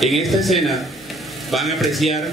En esta escena van a apreciar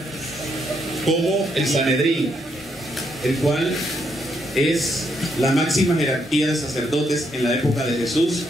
cómo el Sanedrín, el cual es la máxima jerarquía de sacerdotes en la época de Jesús,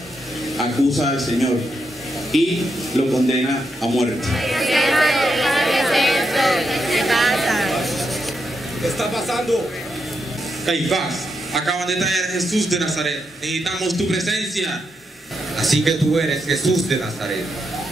acusa al Señor y lo condena a muerte. ¿Qué está pasando? Caifás, acaban de traer a Jesús de Nazaret. Necesitamos tu presencia. Así que tú eres Jesús de Nazaret.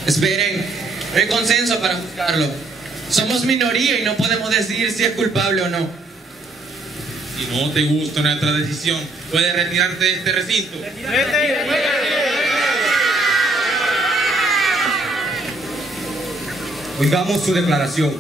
Esperen, no hay consenso para juzgarlo. Somos minoría y no podemos decidir si es culpable o no. Si no te gusta nuestra decisión, puedes retirarte de este recinto. Oigamos su declaración.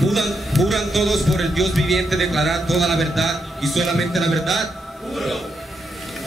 Juran, juran todos por el Dios viviente declarar toda la verdad y solamente la verdad.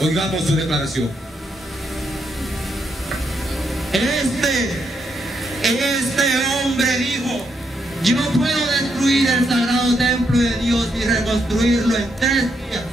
Oigamos su declaración. Este, este hombre dijo, yo puedo destruir el sagrado templo de Dios y reconstruirlo en tres días.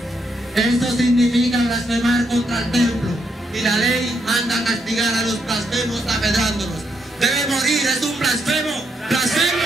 Eso significa blasfemar contra el templo y la ley manda castigar a los blasfemos apedrándolos. Debe morir, es un blasfemo, blasfemo.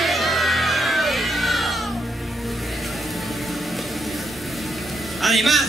Además,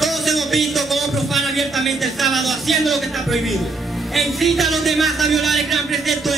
todos hemos visto cómo profana abiertamente el sábado haciendo lo que está prohibido. E incita a los demás a violar el gran precepto del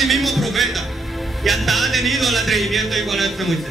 sí mismo profeta y hasta ha tenido el atrevimiento igualarse a Moisés,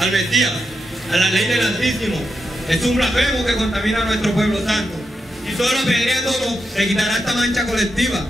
al Mesías, a la ley del Altísimo. Es un blasfemo que contamina a nuestro pueblo santo. Y solo apedreándolo se quitará esta mancha colectiva.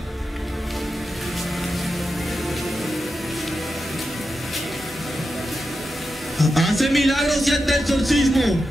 Hace milagros y hasta el exorcismo,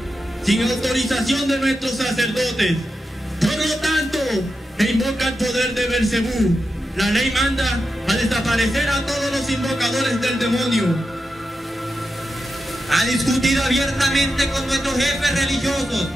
sin autorización de nuestros sacerdotes. Por lo tanto, e invoca el poder de Belcebú. La ley manda desaparecer a todos los invocadores del demonio. Ha discutido abiertamente con nuestros jefes religiosos,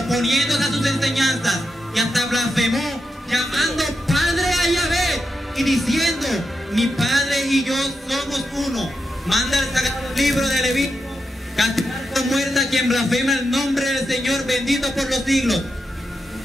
oponiéndose a sus enseñanzas y hasta blasfemó, llamando Padre a Yahvé y diciendo, mi Padre y yo somos uno. Manda el sagrado libro de Levítico, castigar con muerte a quien blasfema el nombre del Señor bendito por los siglos.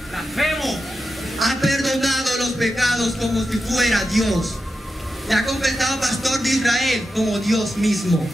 Blasfemo. Ha perdonado los pecados como si fuera Dios. Le ha confesado pastor de Israel como Dios mismo.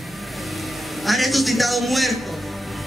Ha resucitado muerto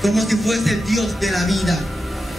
como si fuese el Dios de la vida.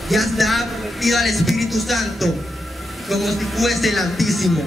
Y hasta ha prometido al Espíritu Santo como si fuese el Altísimo.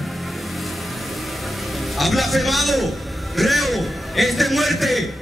¡Ha blasfemado! ¡Reo! ¡Es de muerte!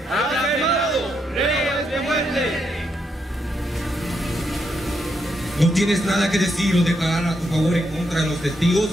¿No tienes nada que decir o declarar a tu favor en contra de los testigos?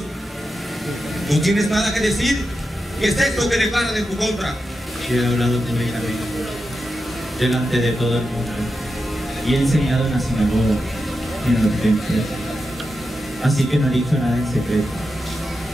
¿No tienes nada que decir? ¿Qué es esto que declaran en tu contra? Yo he hablado públicamente delante de todo el mundo y he enseñado en la sinagoga, en los templos. Así que no he dicho nada en secreto.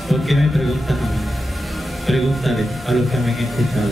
¿Por qué me preguntas a mí? Pregúntale a los que me han escuchado.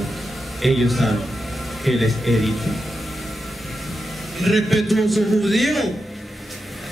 Ellos saben que les he dicho. Respetuoso judío.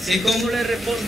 Así es como le responde.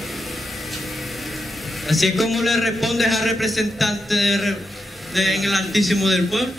Así es como le respondes al representante de re- de- en el Altísimo del pueblo.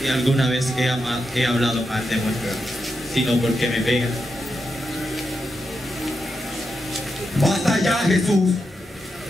Si alguna vez he, hablado mal de vuestra, sino porque me pegan. ¡Basta ya, Jesús!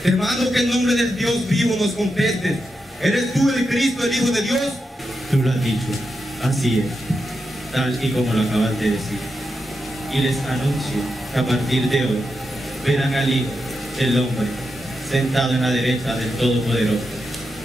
Te mando que en nombre del Dios vivo nos contestes. ¿Eres tú el Cristo, el Hijo de Dios? Tú lo has dicho, así es, tal y como lo acabas de decir. Y les anuncio que a partir de hoy verán al Hijo del Hombre sentado en la derecha del Todopoderoso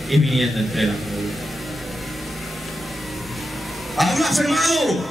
y viniendo entre las nubes. ¡Ha blasfemado!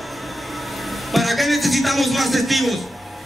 ¿Para qué necesitamos más testigos?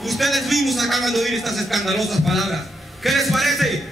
Ustedes mismos acaban de oír estas escandalosas palabras. ¿Qué les parece?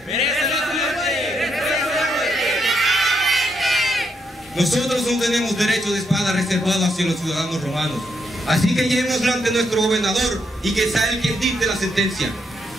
Nosotros no tenemos derecho de espada reservado hacia los ciudadanos romanos. Así que llevémoslo ante nuestro gobernador y que sea él quien dicte la sentencia.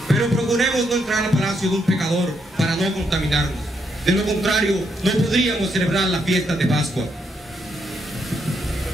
Pero procuremos no entrar al palacio de un pecador para no contaminarnos. De lo contrario, no podríamos celebrar la fiesta de Pascua.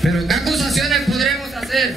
Pero ¿qué acusaciones podremos hacer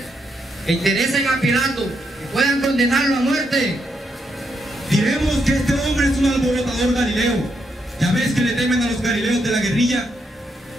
que interesen a Pilato y puedan condenarlo a muerte? Diremos que este hombre es un alborotador galileo. Ya ves que le temen a los galileos de la guerrilla.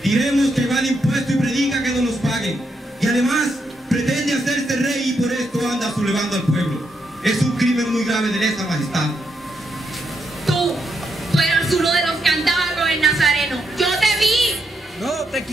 Diremos que va al impuesto y predica que no nos paguen. Y además pretende hacerse rey y por esto anda sublevando al pueblo. Es un crimen muy grave de lesa majestad. Tú,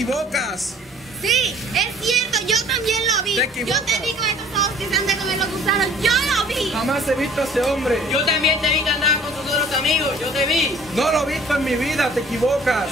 equivocas. Sí, es cierto, yo también lo vi. Te Yo te vi con estos ojos que se han de comer los gusanos. Yo lo vi. Jamás he visto a ese hombre. Yo también te vi que andabas con tus otros amigos, yo te vi. No lo he visto en mi vida, te equivocas.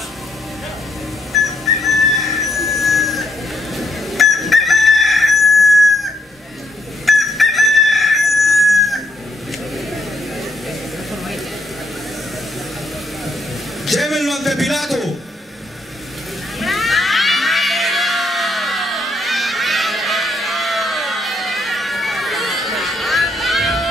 Llévenlo ante Pilato.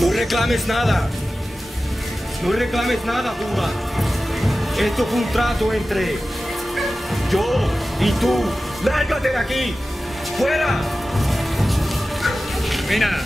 No reclames nada. No reclames nada, Judas. Esto fue un trato entre yo y tú. ¡Lárgate de aquí! ¡Fuera! Mira,